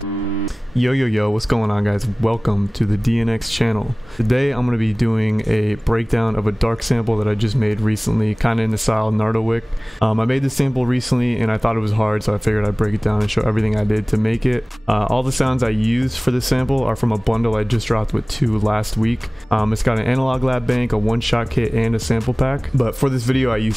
Thank you. Yo yo yo, what's going on guys? Welcome to the DNX channel. Today I'm going to be doing a breakdown of a dark sample that I just made recently, kind of in the style Nardo Wick. Um, I made this sample recently and I thought it was hard so I figured I'd break it down and show everything I did to make it. Uh, all the sounds I used for the sample are from a bundle I just dropped with two last week. Um, it's got an analog lab bank, a one-shot kit, and a sample pack. But for this video I use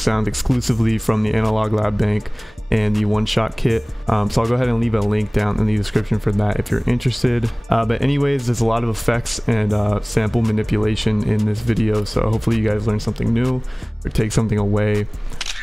sounds exclusively from the analog lab bank and the one-shot kit. Um, so I'll go ahead and leave a link down in the description for that if you're interested. Uh, but anyways, there's a lot of effects and uh, sample manipulation in this video, so hopefully you guys learn something new or take something away.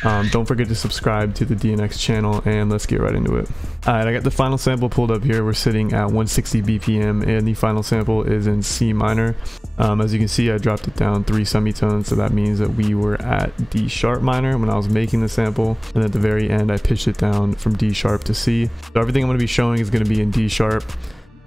Um, don't forget to subscribe to the DNX channel and let's get right into it. Alright, I got the final sample pulled up here. We're sitting at 160 BPM and the final sample is in C minor. Um, as you can see, I dropped it down three semitones, so that means that we were at D sharp minor when I was making the sample. And at the very end, I pitched it down from D sharp to C. So everything I'm to be showing is going to be in D sharp.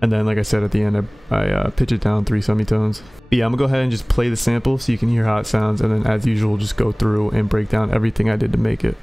And then, like I said, at the end, I, I uh, pitch it down three semitones. But yeah, I'm gonna go ahead and just play the sample so you can hear how it sounds. And then as usual, just go through and break down everything I did to make it.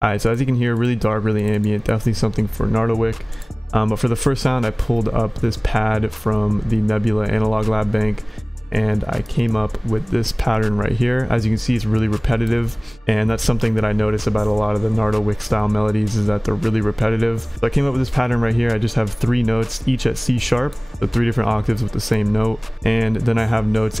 Alright, so as you can hear, really dark, really ambient, definitely something for Nardo Wick. Um, but for the first sound, I pulled up this pad from the Nebula Analog Lab Bank and I came up with this pattern right here. As you can see, it's really repetitive, and that's something that I notice about a lot of the Nardo Wick style melodies is that they're really repetitive. So I came up with this pattern right here. I just have three notes, each at C sharp, so three different octaves with the same note, and then I have notes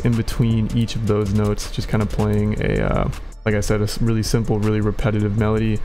in between each of those notes, just kind of playing a uh, like I said, a really simple, really repetitive melody.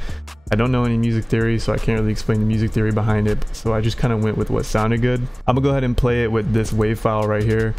I don't know any music theory, so I can't really explain the music theory behind it. So I just kind of went with what sounded good. I'm gonna go ahead and play it with this wave file right here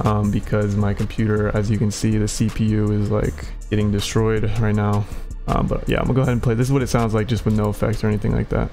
um, because my computer, as you can see, the CPU is like getting destroyed right now. Um, but yeah, I'm gonna go ahead and play. This is what it sounds like just with no effects or anything like that.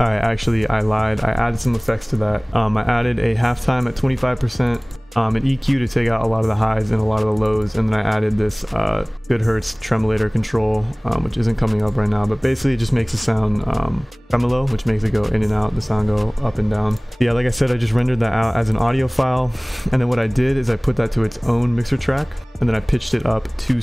Alright, actually I lied. I added some effects to that. Um, I added a halftime at 25%, um, an EQ to take out a lot of the highs and a lot of the lows, and then I added this uh, Goodhertz tremolator control, um, which isn't coming up right now, but basically it just makes the sound um, tremolo, which makes it go in and out, the sound go up and down. Yeah, like I said, I just rendered that out as an audio file, and then what I did is I put that to its own mixer track, and then I pitched it up two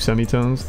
semitones,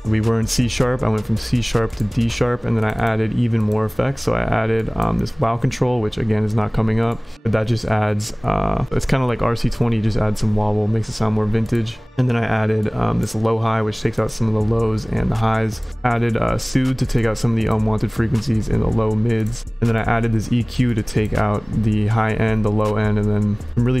we were in C sharp. I went from C sharp to D sharp and then I added even more effects. So I added um, this wow control, which again is not coming up, but that just adds, uh, it's kind of like RC20, just adds some wobble, makes it sound more vintage. And then I added um, this low high, which takes out some of the lows and the highs. Added uh, soothe to take out some of the unwanted frequencies in the low mids. And then I added this EQ to take out the high end, the low end, and then some really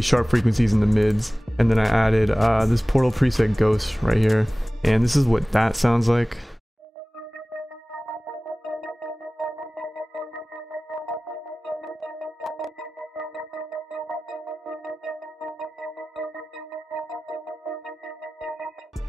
sharp frequencies in the mids. And then I added uh, this portal preset ghost right here and this is what that sounds like.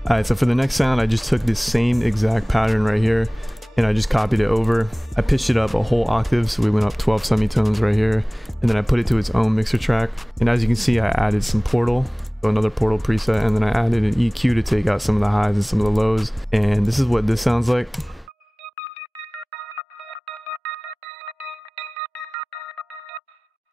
Alright, so for the next sound, I just took this same exact pattern right here and I just copied it over. I pitched it up a whole octave, so we went up 12 semitones right here, and then I put it to its own mixer track. And as you can see, I added some portal, so another portal preset and then I added an EQ to take out some of the highs and some of the lows. And this is what this sounds like.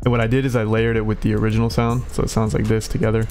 And what I did is I layered it with the original sound so it sounds like this together.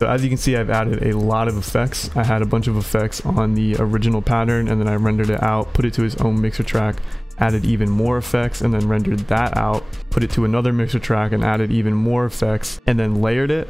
So as you can see, I've added a lot of effects. I had a bunch of effects on the original pattern and then I rendered it out, put it to its own mixer track, added even more effects and then rendered that out, put it to another mixer track and added even more effects and then layered it.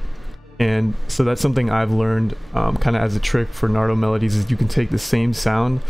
And so that's something I've learned um, kind of as a trick for Nardo melodies is you can take the same sound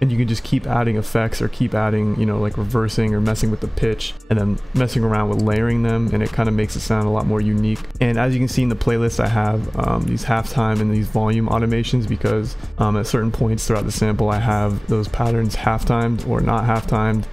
and you can just keep adding effects or keep adding you know like reversing or messing with the pitch and then messing around with layering them and it kind of makes it sound a lot more unique and as you can see in the playlist I have um, these halftime and these volume automations because um, at certain points throughout the sample I have those patterns half timed or not half timed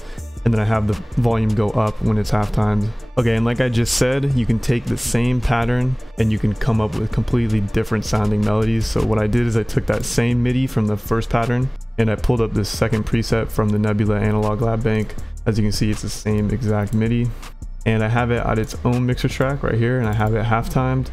and then I have the volume go up when it's half timed. Okay, and like I just said, you can take the same pattern and you can come up with completely different sounding melodies. So what I did is I took that same MIDI from the first pattern and I pulled up this second preset from the Nebula Analog Lab Bank. As you can see, it's the same exact MIDI. And I have it at its own mixer track right here, and I have it half timed.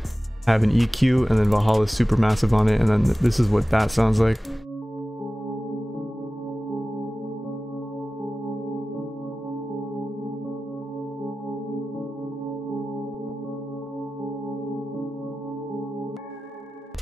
I have an EQ, and then Valhalla Supermassive on it, and then this is what that sounds like.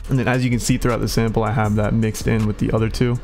And then as you can see throughout the sample, I have that mixed in with the other two.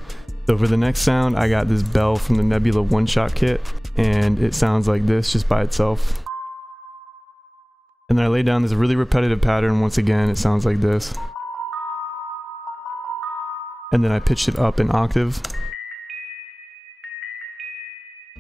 So for the next sound, I got this bell from the Nebula one-shot kit, and it sounds like this just by itself. And then I lay down this really repetitive pattern once again, it sounds like this. And then I pitched it up an octave.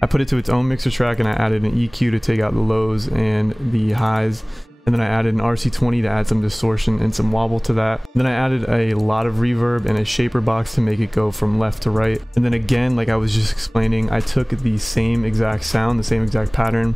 I put it to its own mixer track and I added an EQ to take out the lows and the highs and then I added an RC20 to add some distortion and some wobble to that. And then I added a lot of reverb and a ShaperBox to make it go from left to right. And then again, like I was just explaining, I took the same exact sound, the same exact pattern,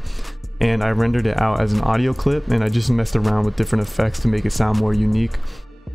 and I rendered it out as an audio clip and I just messed around with different effects to make it sound more unique.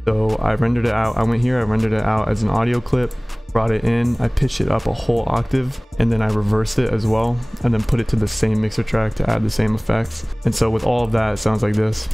So I rendered it out, I went here, I rendered it out as an audio clip, brought it in, I pitched it up a whole octave, and then I reversed it as well, and then put it to the same mixer track to add the same effects. And so with all of that, it sounds like this.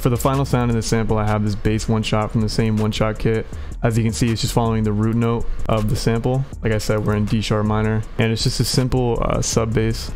For the final sound in the sample, I have this bass one shot from the same one shot kit. As you can see, it's just following the root note of the sample. Like I said, we're in D sharp minor and it's just a simple uh, sub bass.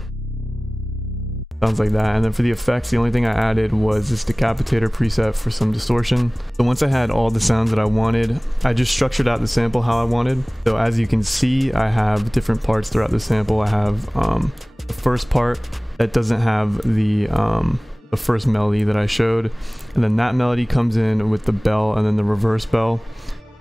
Sounds like that. And then for the effects, the only thing I added was this decapitator preset for some distortion. So once I had all the sounds that I wanted, I just structured out the sample how I wanted. So as you can see, I have different parts throughout the sample. I have um, the first part that doesn't have the um, the first melody that I showed. And then that melody comes in with the bell and then the reverse bell.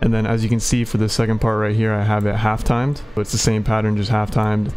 And then as you can see for the second part right here I have it half timed it's the same pattern just half timed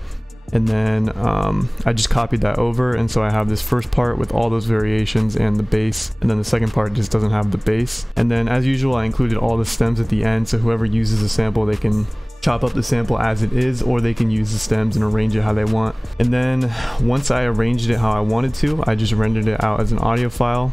and then um, I just copied that over. And so I have this first part with all those variations and the bass. And then the second part just doesn't have the bass. And then as usual I included all the stems at the end. So whoever uses the sample they can chop up the sample as it is or they can use the stems and arrange it how they want. And then once I arranged it how I wanted to I just rendered it out as an audio file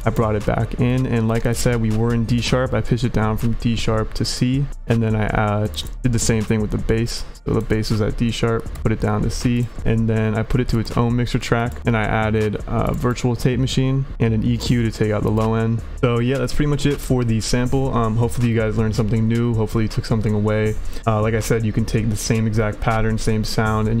I brought it back in and like I said we were in D sharp. I pitched it down from D sharp to C and then I uh, did the same thing with the bass. So the bass was at D sharp put it down to C and then I put it to its own mixer track and I added a virtual tape machine and an EQ to take out the low end. So yeah that's pretty much it for the sample. Um, hopefully you guys learned something new. Hopefully you took something away. Uh, like I said you can take the same exact pattern same sound and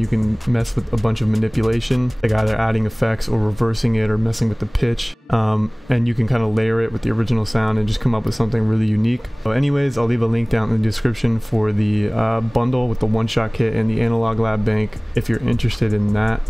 you can mess with a bunch of manipulation like either adding effects or reversing it or messing with the pitch. Um, and you can kind of layer it with the original sound and just come up with something really unique. So anyways, I'll leave a link down in the description for the uh, bundle with the one-shot kit and the Analog Lab Bank if you're interested in that.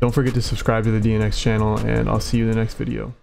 Don't forget to subscribe to the DNX channel and I'll see you in the next video.